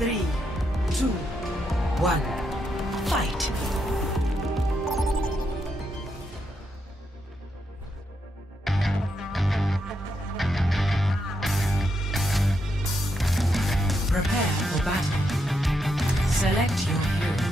Three, two, one, fight. Prepare for battle. Select your hero.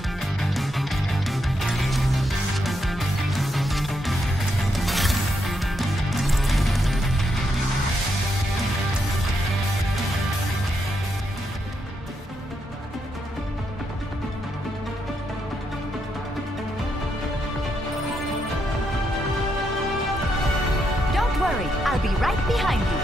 Worry, I'll be right behind you.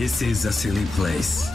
This is a silly place.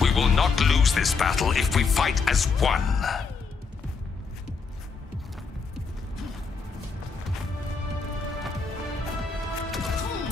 We will not lose this battle if we fight as one.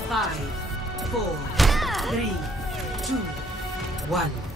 Five, four, three, two, one.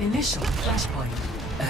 Initial flashpoint. Uh,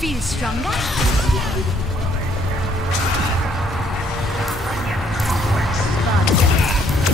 feel stronger?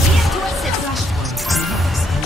Here to assist. Flashpoint unlocks in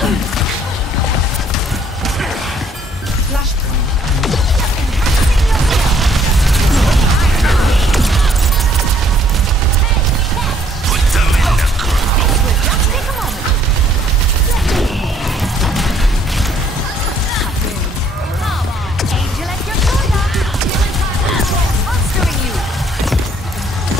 10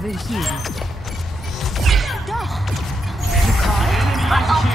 here, heal you. Doch. You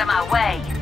out of my way.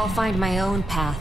I'll find my own path.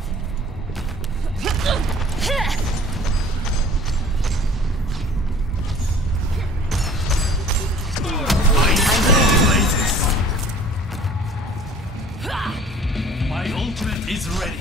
My ultimate is ready.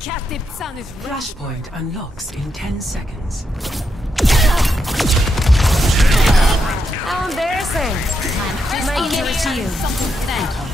Captive Sun is Flashpoint unlocks in 10 seconds. How embarrassing. I'm might give it to you. Thank you.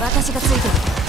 私がついてる。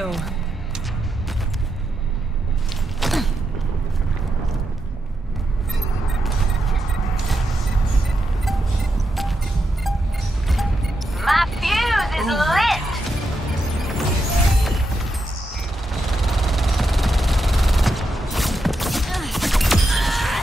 Flows. My fuse is lit.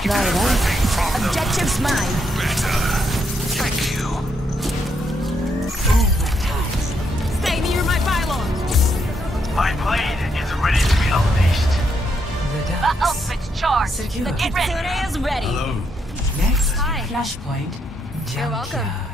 Very well. Objective's mine. Thank you. Stay near my pylon. My blade is ready to be unleashed. My ultimate's charged. Secure. The Get ready. Kitsune is ready. Hello. Next, Hi. flashpoint. You're welcome.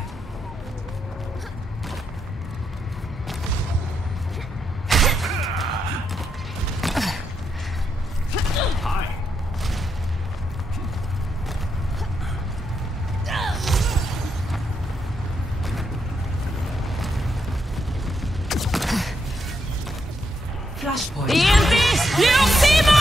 Flashpoint. EMP! Neoptimo!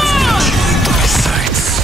Sights.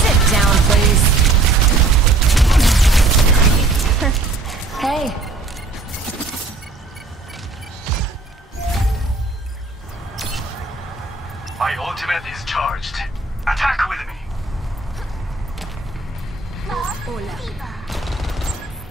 Sit down, please. hey. My ultimate is charged.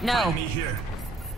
No. Me here.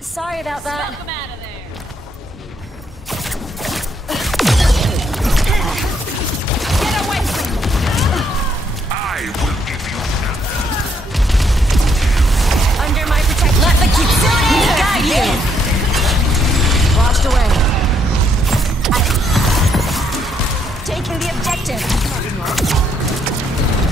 Sorry about that.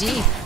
Deep.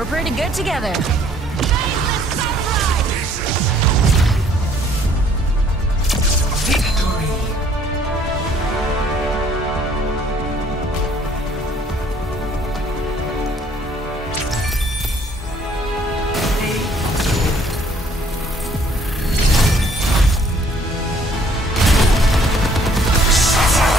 We're pretty good together.